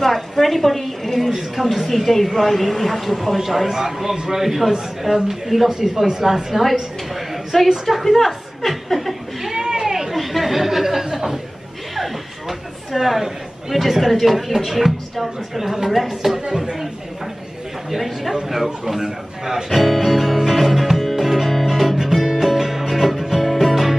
Right, for anybody who's come to see Dave Riley, we have to apologise because um, he lost his voice last night. So you're stuck with us. Yay! so we're just going to do a few tunes. Dalton's going to have a rest. Ready to go? No, go on now.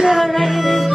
Colorado.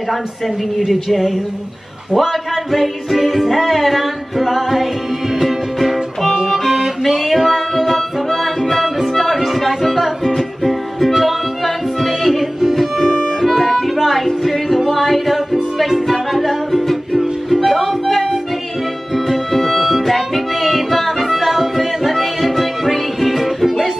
said, I'm sending you to jail. Wildcat raised his head and cried, Oh, give me one lump of land and the starry skies above. Don't fence me in, let me ride through the wide open spaces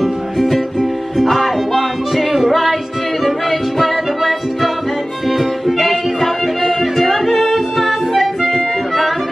I want to rise to the ridge where the west commences. Gaze at the moon till I lose my senses. I'm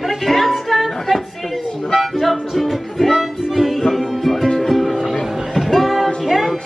but I can't stand. Don't convince me.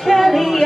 Kelly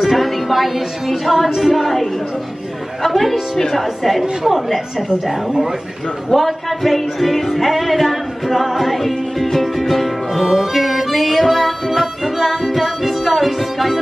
standing by his sweetheart's side. And when his sweetheart said, come on, let's settle down, Wildcat raised his head and cried.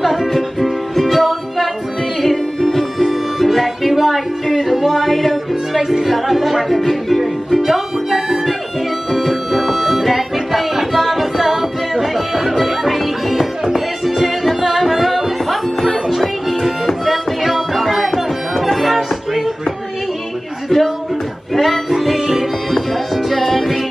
river, don't fetch me in. Let me ride through the wide open spaces that I love.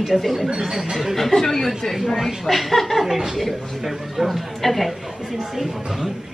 he does it I'm sure you do. Very well. okay, is it a seat?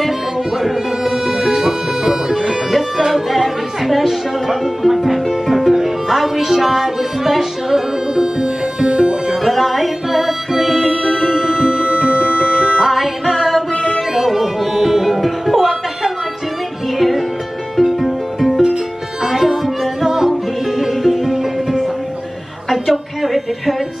it hurts.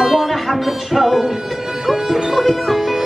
I wanna have control.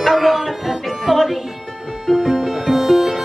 I want a perfect body.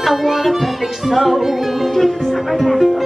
I want a perfect soul.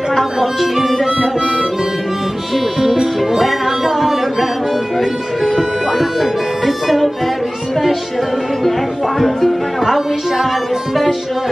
I want you to know when I'm not around. you it's so very special. I wish I was special,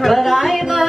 but I'm.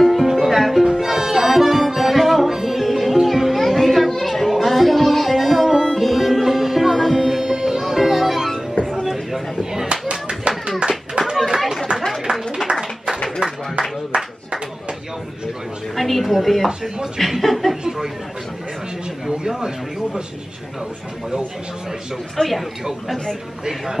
You know, it's my old buses. So. Oh, yeah. the old Okay. They had,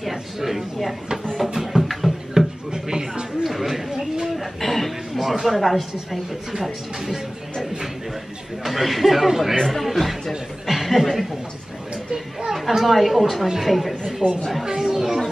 Yeah. Yeah. This is one of Alistair's favourites. He likes to do this. and my all-time favourite performer.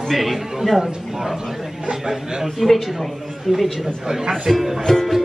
Me? No. The original. The original.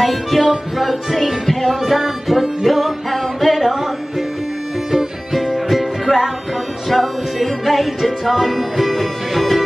Take your protein pills and put your helmet on. Ground control to Major Tom.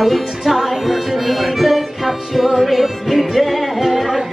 Now it's time to leave the capsule if you dare.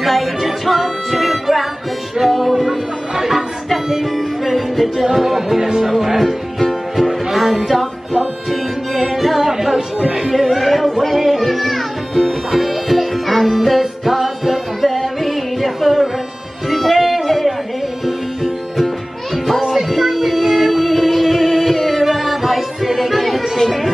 Major Tom to ground control. I'm stepping through the door.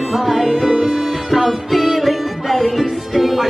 100,000 miles, I'm feeling very still.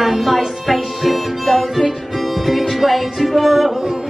And my spaceship knows which, which way to go.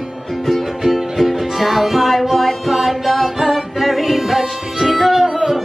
Tell my wife I love her very much, she knows.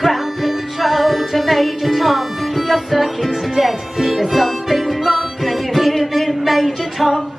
Ground control to Major Tom, your circuit's dead. There's something wrong, can you hear me, Major Tom?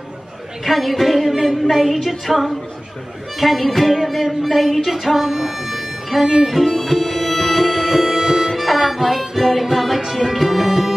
Can you hear me, Major Tom? Can you hear me, Major Tom? Can you hear? Am I floating round my tin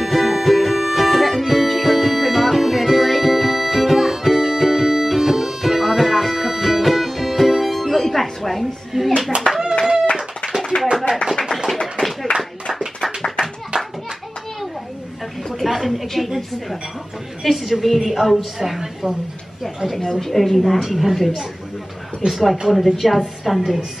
early 1900s. It's like one of the jazz standards.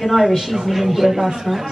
like an Irish evening in here last night,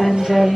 and um,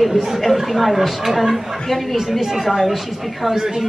it was everything Irish. Um, the only reason this is Irish is because the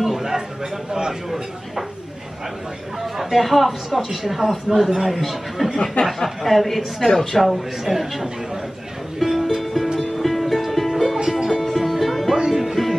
they're half Scottish and half Northern Irish. um, it's Snow Patrol. Snow Patrol.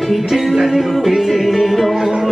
We do it all.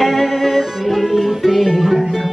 Everything.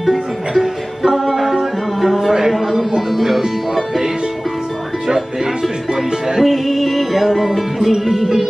We don't need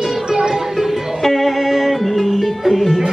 anything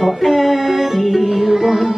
or anyone.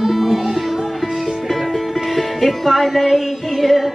If I lay here,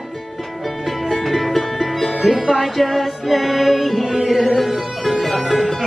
if I just lay here,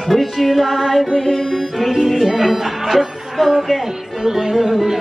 would you lie with me and just forget the world?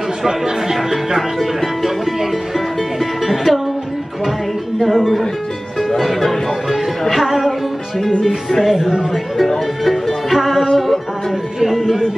know how to say how I feel.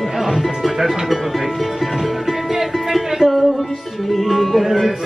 Those three words,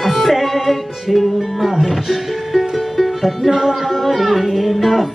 I said too much, but not enough.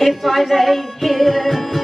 If I lay here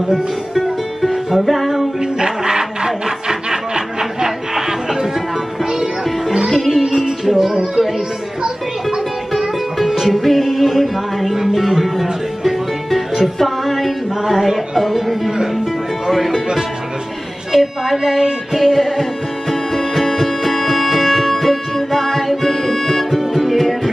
Hallelujah.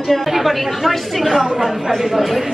And uh, everybody, nice sing along one for everybody.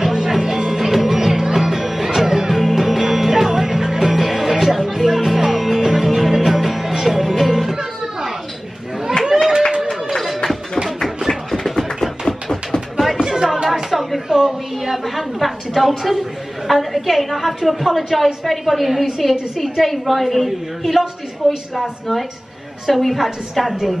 apologise for anybody who's here to see Dave Riley. He lost his voice last night, so we've had to stand in.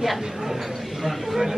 yeah.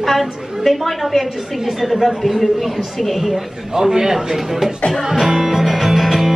And they might not be able to sing this at the rugby, but we can sing it here. Oh, yeah.